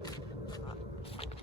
あっ。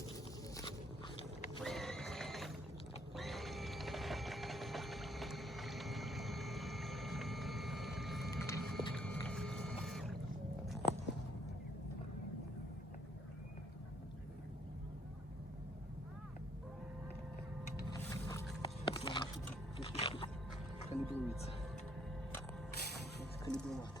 Калібрувати.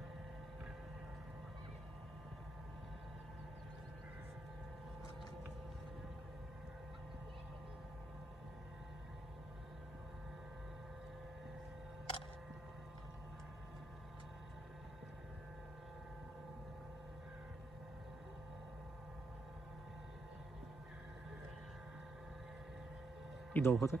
І довго так?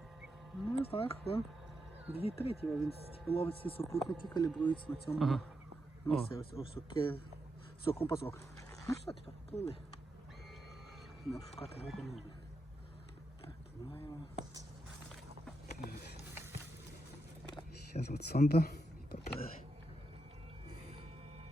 Ну, не знаю, хвилин. Дві-три, типу, він типу, ловить ці супутники, калібрується на цьому. Ага. Місце, ось, ось, оке, все, компасок. Ну що, тепер, плили. Не шукати глибину. Так, маємо. Сейчас вот сонда. Поплили.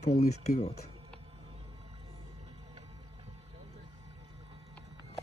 Полный вперед.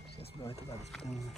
Сейчас давайте далі спитаємо.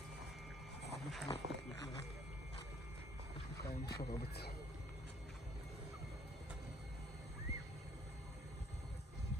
Шукаємо, що робиться.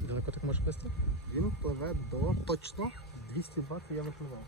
Далеко так може вести? Він пливе до точно 220 я випливав.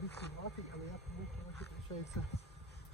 220, але я тому, коротше, виходить,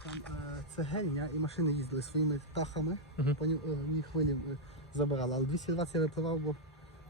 там е, цегельня і машини їздили своїми тахами, Мгм. по ній, е, мені хвилі е, забирали. Але 220 я випливав, бо,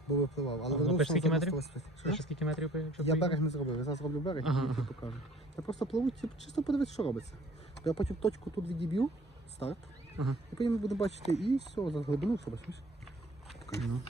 бо випливав. Але ну, вернувся скільки назад на метрів? 180. Що? Ще скільки метрів якщо Я берег не зробив, я зараз зроблю берег Ага, і тобі покажу. Я просто пливу, типу, чисто подивитися, що робиться. Я потім точку тут відіб'ю, старт, Ага. і потім ми будемо бачити і все, за глибину все бачиш. Ну.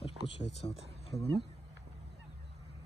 Виходить от глибина.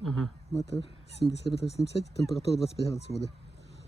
Ага. Метр 70 метрів 70, температура 25 градусів води.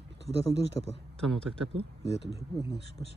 Тобто вода там дуже тепла. Та ну так тепло? Ну, Я тобі говорю, знаєш, бач.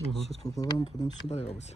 Ага. Зараз попливемо, подивимося, що далі робиться.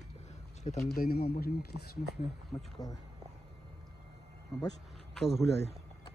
Чекай, там людей немає, може не що ми не мачукали. А бач, зараз гуляє.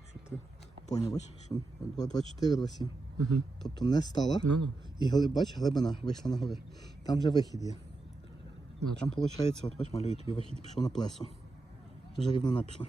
Щоб ти поняв, бач, що 24, 27. Угу. Тобто не стала. Ну ну. І глиб, бач, глибина вийшла на гори. Там вже вихід є. Ну, Там виходить, от бач, малюю тобі вихід, пішов на плесо. Вже рівнина пішла.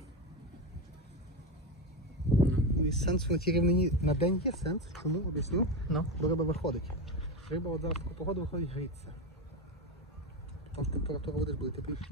Ну і сенс на тій рівнині на день є сенс. Чому об'ясню? Ну. Бо риба виходить. Риба от зараз в таку погоду виходить грітися. Що температура води ж буде тепліше.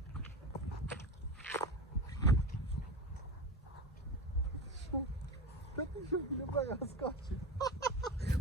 Що? Та ти що, любая скаче.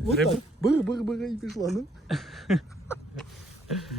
Вот Риба? так. Бери, бери, бери і пішла, ну.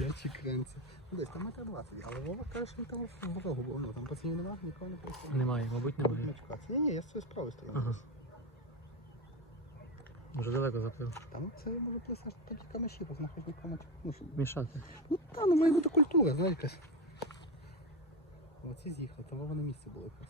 Я чекренця. Ну десь там метр 20, але Вова каже, що він там в ворогу був. Ну там пацанів немає, нікого не прийшло. Немає, мабуть, немає. Ні, ні, я з цієї справи стою. Ага. Вже далеко заплив. Там це може писати такі камеші, бо знаходь нікому. Ну, що- Мішати. Ну та, ну має бути культура, знаєш якась. Оці з'їхали, там воно місце було якось.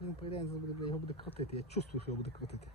Він прийде, буде, його буде крутити. Я чувствую, що його буде крутити.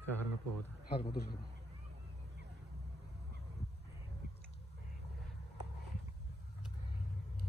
Яка гарна погода. Гарно, дуже гарно.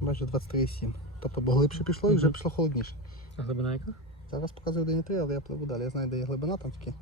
Майже 23,7. Тобто, бо глибше пішло і вже Мгм. пішло холодніше. А глибина яка? Зараз показую 1,3, але я пливу далі. Я знаю, де є глибина там тільки.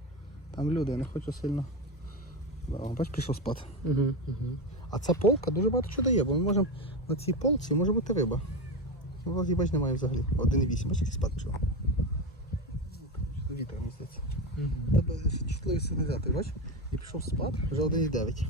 Там люди, я не хочу сильно. О, бач, пішов спад. Угу. Угу. А ця полка дуже багато що дає, бо ми можемо на цій полці може бути риба. У вас її бач немає взагалі. 1,8, бачите, спад пішов. Вітер місяць. Угу. Тебе чутливість не взяти, бач? І пішов спад, вже 1,9.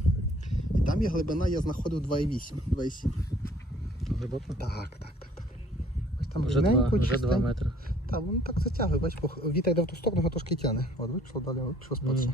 І там є глибина, я знаходив 2,8, 2,7. Глибоко? Так, так, там Вже два, вже два метри. Так, воно так затягує, бач, вітер йде в ту сторону, його трошки тягне. От, бач, пішло далі, пішов спад. Мгм.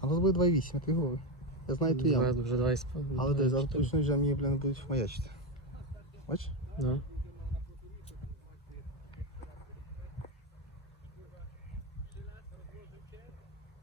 Там зараз буде 2,8, я тобі говорю. Я знаю ту яму. вже два і сп... Але два десь зараз точно вже мені, блін, будуть маячити. Бач? Ну.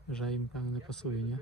Вже їм, певно, не пасує, ні?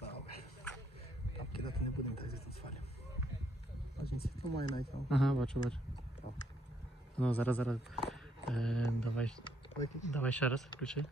Добре. Там кидати не будемо, так звідси свалю. Бач, має навіть. ну. Ага, бачу, бачу. Так. Ну, зараз, зараз. Е, давай, Летить. давай ще раз включи.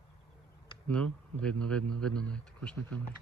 Ну, видно, видно, видно навіть також на камері.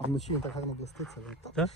А вночі він так гарно блиститься. Так?